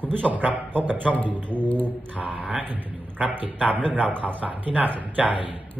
คุณผู้ชมครับพบกับช่อง YouTube ถาอินเทอร์นิวนะครับ ติดตามเรื่องราวข่าวสารที่น่าสนใจ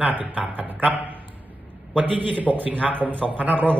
น่าติดตามกันนะครับ วันที่ 26 สิงหาคม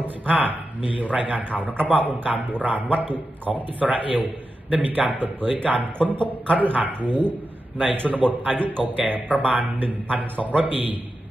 2565 มีรายงานข่าวนะครับ ว่าองค์การโบราณวัตถุของอิสราเอล ได้มีการเปิดเผยการค้นพบคฤหาสน์หรูในชนบทอายุเก่าแก่ประมาณ 1,200 ปี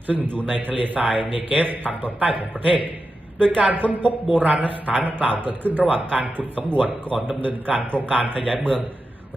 ซึ่งอยู่ในทะเลทรายเนเกฟทางตอนใต้ของประเทศ โดยการค้นพบโบราณสถานดังกล่าวเกิดขึ้นระหว่างการขุดสำรวจก่อนดำเนินการโครงการขยายเมือง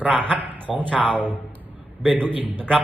ราฮัตของชาวเบดูอินนะครับ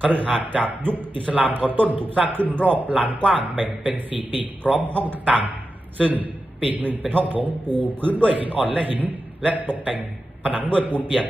คฤหาสน์จากยุคอิสลามตอนต้นถูกสร้างขึ้นรอบลานกว้างแบ่งเป็น 4 ปีกพร้อมห้องต่างๆ ซึ่งปีกหนึ่งเป็นห้องโถงปูพื้นด้วยหินอ่อนและหิน และตกแต่งผนังด้วยปูนเปียก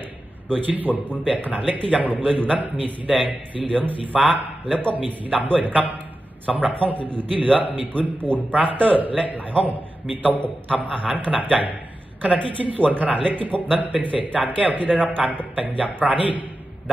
โดยชิ้นส่วนปูนเปียกขนาดเล็กที่ยังหลงเหลืออยู่นั้น มีสีแดง สีเหลือง สีฟ้า แล้วก็มีสีดำด้วยนะครับ สำหรับห้องอื่นๆที่เหลือมีพื้นปูนปลาสเตอร์ และหลายห้อง มีเตาอบทำอาหารขนาดใหญ่ ขณะที่ชิ้นส่วนขนาดเล็กที่พบนั้นเป็นเศษจานแก้วที่ได้รับการตกแต่งอย่างปราณีต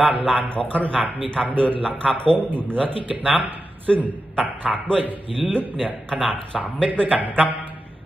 ด้านลานของคฤหาสน์มีทางเดินหลังคาโค้งอยู่เหนือที่เก็บน้ำซึ่งตัดถากด้วยหินลึกเนี่ยขนาด 3 เมตรด้วยกันนะครับ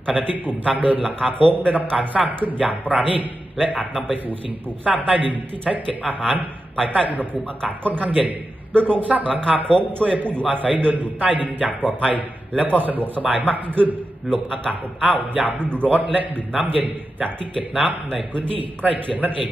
ขณะที่กลุ่มทางเดินหลังคาโค้งได้รับการสร้างขึ้นอย่างปราณีตและอาจนำไปสู่สิ่งปลูกสร้างใต้ดินที่ใช้เก็บอาหาร ภายใต้อุณหภูมิอากาศค่อนข้างเย็น ดยโครงสร้างหลังคาโค้งช่วยผู้อยู่อาศัยเดินอยู่ใต้ดินอย่างปลอดภัย แล้วก็สะดวกสบายมากยิ่งขึ้น หลบอากาศอบอ้าวยามฤดูร้อนและดื่มน้ำเย็นจากที่เก็บน้ำในพื้นที่ใกล้เคียงนั่นเอง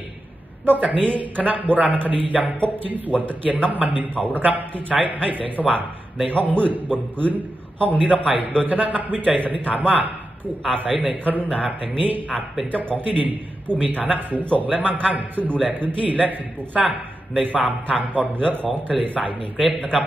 นอกจากนี้คณะโบราณคดียังพบชิ้นส่วนตะเกียงน้ำมันดินเผานะครับที่ใช้ให้แสงสว่างในห้องมืดบนพื้น ห้องนิรภัย โดยคณะนักวิจัยสันนิษฐานว่า ผู้อาศัยในคฤหาสน์แห่งนี้อาจเป็นเจ้าของที่ดิน ผู้มีฐานะสูงส่งและมั่งคั่ง ซึ่งดูแลพื้นที่และสิ่งปลูกสร้างในฟาร์มทางตอนเหนือของทะเลทรายเนเกรฟนะครับ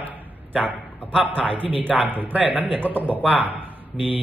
จากภาพถ่ายที่มีการเผยแพร่นั้นเนี่ยก็ต้องบอกว่ามี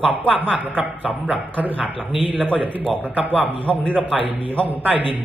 ความกว้างมากนะครับสำหรับคฤหาสน์หลังนี้ แล้วก็อย่างที่บอกนะครับว่ามีห้องนิรภัยมีห้องใต้ดิน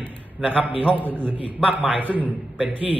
นะครับ มีห้องอื่นๆอีกมากมาย ซึ่งเป็นที่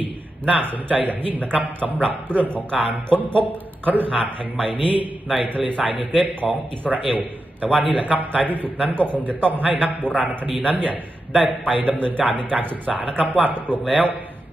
น่าสนใจอย่างยิ่งนะครับสำหรับเรื่องของการค้นพบคฤหาสน์แห่งใหม่นี้ในทะเลทรายเนเกรฟของอิสราเอลแต่ว่านี่แหละครับท้ายที่สุดนั้นก็คงจะต้องให้นักโบราณคดีนั้นเนี่ยได้ไปดำเนินการในการศึกษานะครับว่าตกลงแล้ว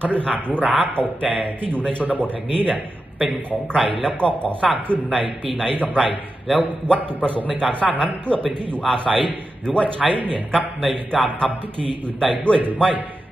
คฤหาสน์หรูหราเก่าแก่ที่อยู่ในชนบทแห่งนี้เนี่ย เป็นของใคร แล้วก็ก่อสร้างขึ้นในปีไหนอย่างไร แล้ววัตถุประสงค์ในการสร้างนั้นเพื่อเป็นที่อยู่อาศัย หรือว่าใช้เนี่ยครับในการทำพิธีอื่นใดด้วยหรือไม่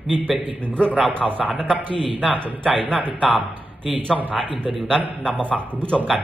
นี่เป็นอีกหนึ่งเรื่องราวข่าวสารนะครับที่น่าสนใจน่าติดตาม ที่ช่องถาอินเตอร์นิวนั้นนำมาฝากคุณผู้ชมกัน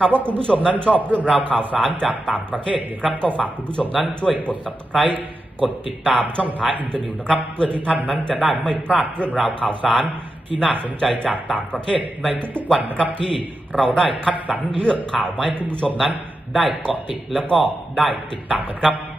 หากว่าคุณผู้ชมนั้นชอบเรื่องราวข่าวสารจากต่างประเทศนี่ยครับก็ฝากคุณผู้ชมนั้นช่วยกด subscribe กดติดตามช่องถาอินเตอร์นิวนะครับ เพื่อที่ท่านนั้นจะได้ไม่พลาดเรื่องราวข่าวสาร ที่น่าสนใจจากต่างประเทศในทุกๆวันนะครับ ที่เราได้คัดสรรเลือกข่าวมาให้คุณผู้ชมนั้น ได้เกาะติดแล้วก็ได้ติดตามกันครับ